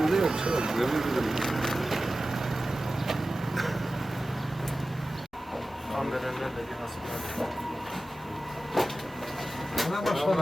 Sizde yok.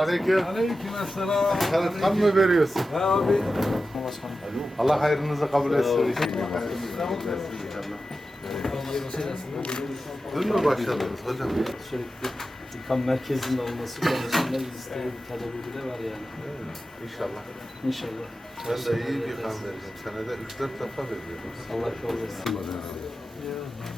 Aleyküm. Aleyküm selam. Sen kan mı veriyorsun? Ha abi. Allah hayrınızı kabul etsin. Dün mü başladınız hocam? Sürekli İKAM merkezinin olması konusunda bizde bir talebi bile var yani. İnşallah. İnşallah. Ben de iyi bir kan vereceğim. Senede 3-4 defa veriyorum. Allah kabul etsin.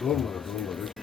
Doğmadı, doğmadı.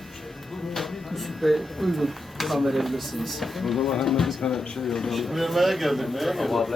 Yusuf Bey uygun kan verebilirsiniz. O zaman hemen bir tane şey yollayalım. Vermeye geldim. Neye geldim?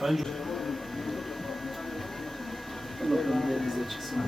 Sayın Bakalım yerinize çıksın.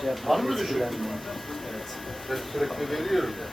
Şey yapalım. Var mı düşük? Evet. Ben sürekli veriyorum ya.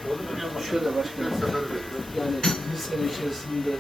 Şöyle başkanım. Bir sefer veriyorum. Yani bir sene içerisinde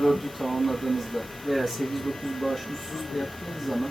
dördü tamamladığınızda veya 8-9 bağış üst üste yaptığınız zaman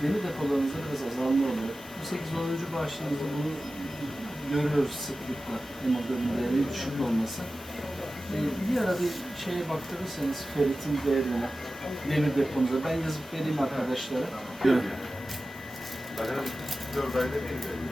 deri depolarınızda biraz azalma oluyor. Bu 8-10. bağışlarınızda bunu görüyoruz sıklıkla hemoglobin değerinin düşük olması. Ee, bir ara bir şeye baktırırsanız ferritin değerine, demir deponuza ben yazıp vereyim arkadaşlara. Hem 4 ayda bir veriyorum.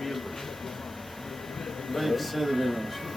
20 yıldır. Ben iki senedir vermemişim.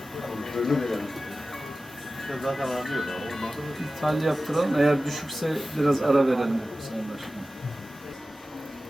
İşte zaten arıyorlar. Olmadı mı? İthal yaptıralım. Eğer düşükse biraz ara verelim Sayın Başkanım.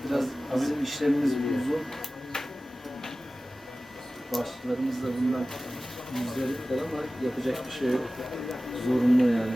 Biraz bizim işlemimiz uzun. Başlarımız da bundan müzdaripler ama yapacak bir şey yok. Zorunlu yani.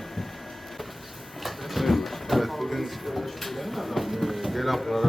Evet, bugün e, Ceylanpınar'da bizim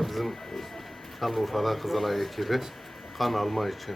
Şanlıurfa'da Kızılay ekibi kan alma için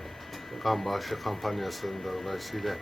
kan bağışı kampanyasında dolayısıyla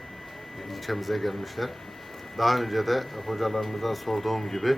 ilçemize gelmişler. Daha önce de hocalarımızdan sorduğum gibi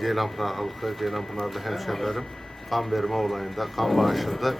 Ceylanpınar halkı, Ceylanpınar'da hemşehrilerim kan verme olayında, kan bağışında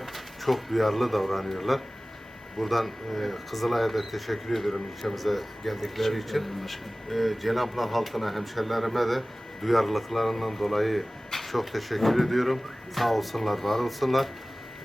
çok duyarlı davranıyorlar. Buradan e, Kızılay'a da teşekkür ediyorum ilçemize geldikleri için. E, Ceylanpınar halkına, hemşerilerime de duyarlılıklarından dolayı çok teşekkür ediyorum. Sağ olsunlar, var olsunlar.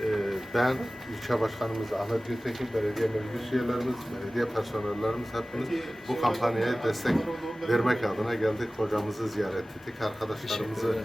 E, ben, ilçe başkanımız Ahmet Gültekin, belediye meclis üyelerimiz, belediye personellerimiz hepimiz bu kampanyaya destek vermek adına geldik. Hocamızı ziyaret ettik, arkadaşlarımızı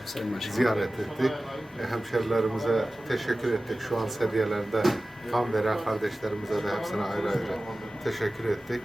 ziyaret ettik. E, hemşerilerimize teşekkür ettik. Şu an seviyelerde kan veren kardeşlerimize de hepsine ayrı ayrı teşekkür ettik.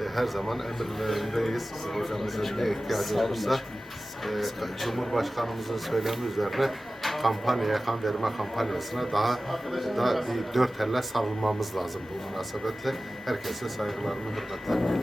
E, her zaman emirlerindeyiz. Hocamızın ne ihtiyacı olursa e, Cumhurbaşkanımızın söylemi üzerine kampanyaya, kan verme kampanyasına daha da dört elle sarılmamız lazım bu münasebetle. Herkese saygılarımı, hürmetlerimi.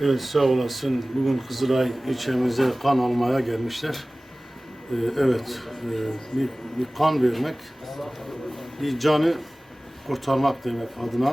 Evet sağ olasın. Bugün Kızılay ilçemize kan almaya gelmişler. Ee, evet, e, bir, bir kan vermek, bir canı kurtarmak demek adına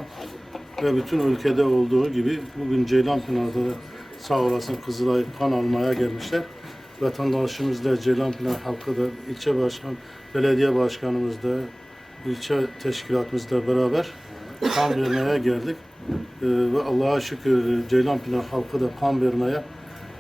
ve bütün ülkede olduğu gibi bugün Ceylanpınar'da da sağ olasın Kızılay kan almaya gelmişler. Vatandaşımız da Ceylanpınar halkı da ilçe başkan, belediye başkanımız da ilçe teşkilatımızla beraber kan vermeye geldik. Ee, ve Allah'a şükür Ceylanpınar halkı da kan vermeye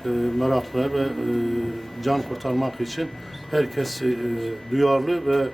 e, meraklı ve e, can kurtarmak için herkes e, duyarlı ve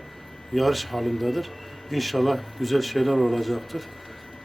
yarış halindedir. İnşallah güzel şeyler olacaktır.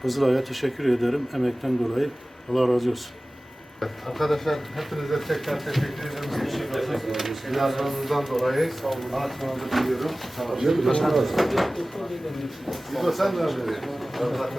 Kızılay'a teşekkür ederim emekten dolayı. Allah razı olsun. Arkadaşlar hepinize tekrar teşekkür ederim. Yardımınızdan dolayı anlatmanızı diliyorum. Başkanım. İbo sen de abi. Allah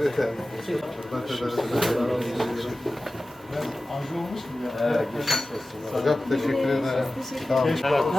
yeter. Hürmet ederim. Hocam teşekkür ederim. Olun.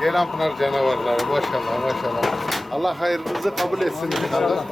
Ceylanpınar canavarları maşallah maşallah. Allah hayrınızı kabul etsin inşallah.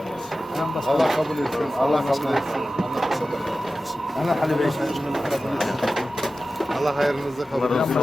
Allah kabul etsin. Allah kabul etsin. Allah hayrınızı kabul etsin.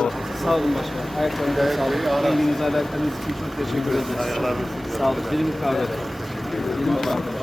Sağ olun başkanım. Ayaklarınıza sağlık. İlginize alakanız için çok teşekkür ederiz. Sağ olun. Birim kahve. Birim kahve.